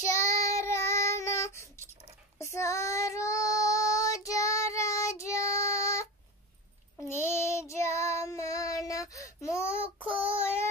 ಚರಣ ಸರೋಜ ರಜ ನಿಜ ಮನ ಮುಖುರ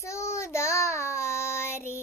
ಸುಧಾರಿ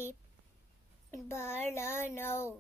ಬಳನವು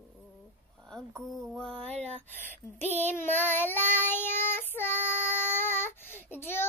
ಅಗುವರ ಬಿಮಲಯ ಸ ಜೋ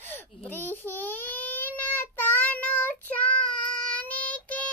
पलचार विहीन तनु चानिके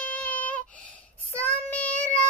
सुमिरो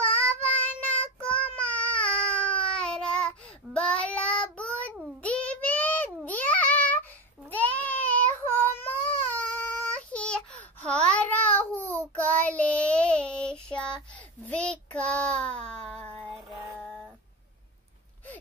पवन कुमार बल बुद्धि विद्या देहो मोहि हरहु कलेश विकार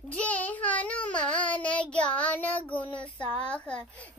जय हनुमान ज्ञान गुण साख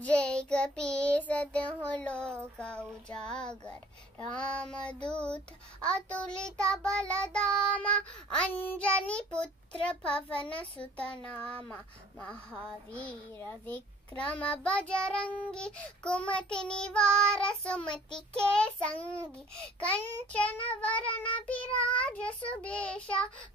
जय कपी सत हो लोक उजागर। राम दूत अतुलित बलदामा अंजनी पुत्र पवन सुत नामा। महावीर विक्रम बजरंगी कुमति निवार सुमति के संगी। कंचन वरण विराज सुबेशा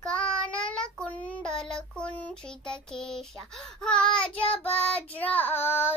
कानल कुंडल कुंचित केशा। हाज वज्र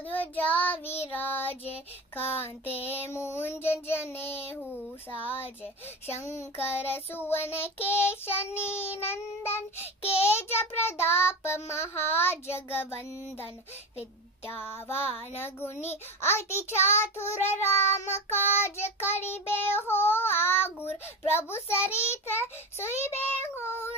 ध्वजा विराजे, कांते मूंज जनेहु साजे। शंकर सुवन केशनी नंदन, केज प्रताप महाजगवंदन। विद्यावान गुणी अति चातुर राम काज करिबे हो आगुर प्रभु सरित सुइबे हो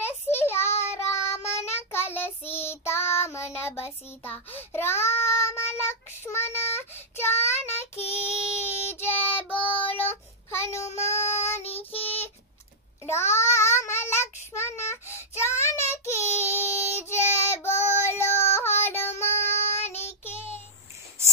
रसिया राम न कल सीता मन बसीता राम लक्ष्मण जानकी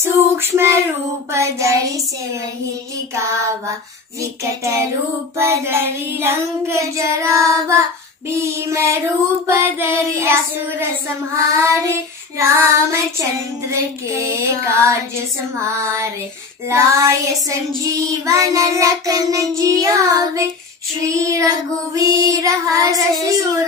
सूक्ष्म रूप धरि सिरहि टिकावा विकट रूप धरि रंग जरावा भीम रूप धरि असुर संहारे रामचंद्र के काज संहारे। लाय संजीवन लखन जियावे, श्री रघुवीर हर सुर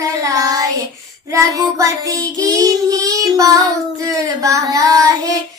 लाए रघुपति की बहुत बहाए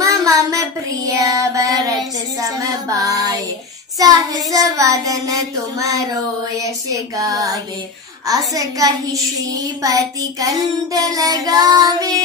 मम प्रिय भरत सम बाय सहस वदन तुम रोयस गावे अस कहि श्रीपति कंठ लगावे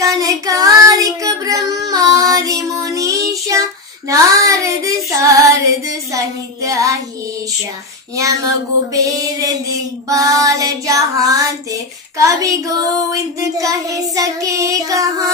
कनकारिक ब्रह्मादि मुनीषा नारद सारद सहित अहिषा यम कुबेर दिग्बाल जहांते कवि गोविंद कहे सके कहांते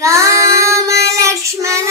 रामलक्ष्मण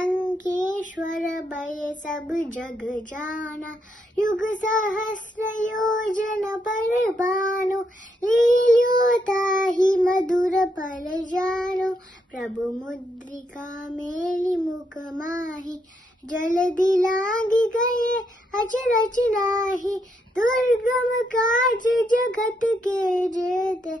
सब जग जाना, युग सहस्र योजन पर बानो। लील्यो ताहि मधुर पल जानो। प्रभु मुद्रिका मेली मुख माही, जल दिलांगी गए अचरच नाही। दुर्गम काज जगत के जेते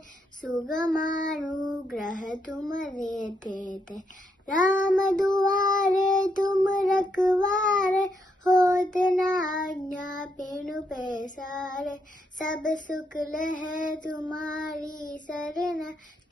सुगमानुग्रह तुम देते थे राम सुकल है तुम्हारी शरण।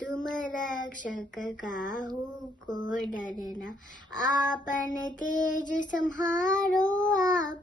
तुम रक्षक काहू को डरना। आपन तेज संहारो आप।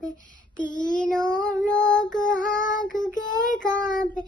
तीनों लोग हाँक के कांपे।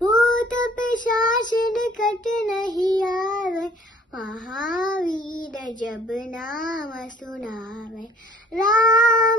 भूत पिशाच निकट नहीं आवे। महावीर जब नाम सुनावे। राम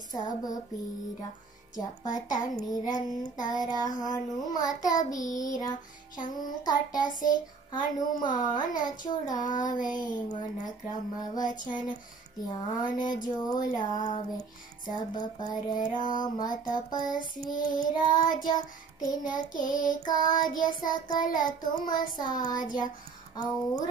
सब पीरा, जपत निरंतर हनुमत बीरा संकट से हनुमान छुड़ावे, मन क्रम वचन ध्यान जो लावे। सब पर राम तपस्वी राजा, तिनके कार्य सकल तुम साजा। और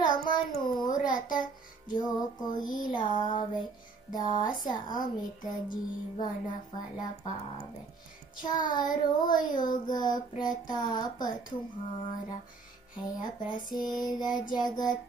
मनोरथ, जो कोई लावे, दास अमित जीवन फल पावे। चारो युग प्रताप तुम्हारा, है प्रसिद्ध जगत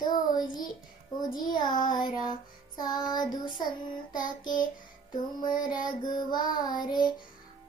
जी उजियारा। साधु संत के तुम रघुवारे,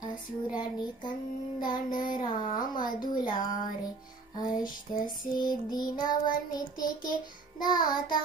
असुर निकंदन राम दुलारे। अष्ट सिद्धि नवनिति के दाता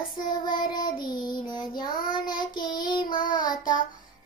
असवर दीन जान के माता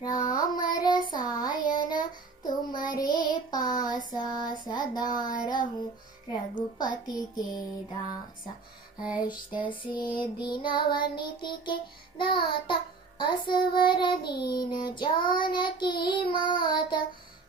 राम रसायन तुम्हारे पासा, सदा रहूँ रघुपति के दासा। अष्ट सिद्धि नवनिति के दाता असवर दीन जानकी माता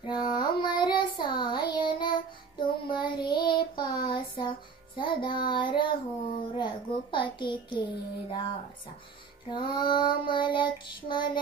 राम तुम्हारे पासा सदा रहो रघुपति के दासा। राम लक्ष्मण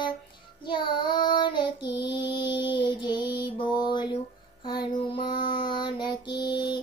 जानकी जय बोलू, हनुमान की।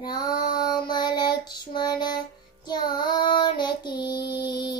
राम लक्ष्मण जानकी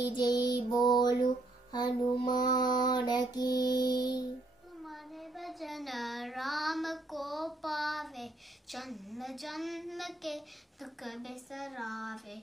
जय बोलू, हनुमान की। जन्म जन्म के दुख बिसरावे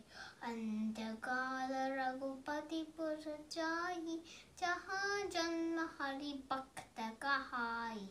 अंत्यकाल रघुपति पुर जाई, जहाँ जन्म हरि भक्त कहाई।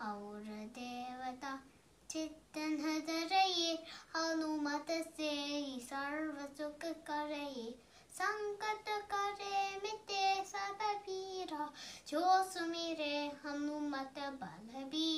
और देवता चित्तन हृदय हनुमत से सर्व सुख करे संकट करे मिटे सब पीरा जो सुमिरे हनुमत बल बलबीरा।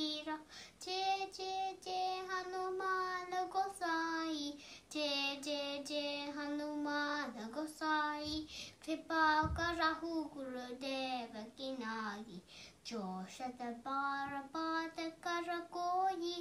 जय जय जय हनुमान गोसाई जय जय जय हनुमान गोसाई कृपा करहु गुरुदेव की नाई जो शत बार बात कर कोई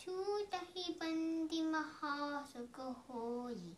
छूट ही बंदी महासुख होई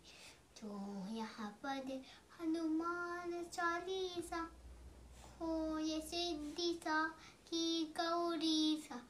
तो यहाँ पद हनुमान चालीसा हो ये सिद्धि सा की गौरी सा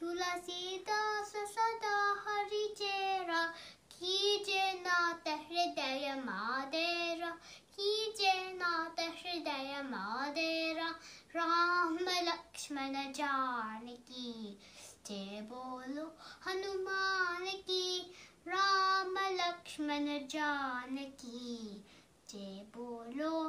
तुलसीदास सदा हरि चेरा कीजे नाथ हृदय मादेरा, कीजे नाथ हृदय मादेरा, राम लक्ष्मण जानकी, जय बोलो हनुमान की, राम लक्ष्मण जानकी, जय बोलो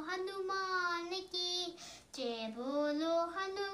हनुमान की, जय बोलो हनुमान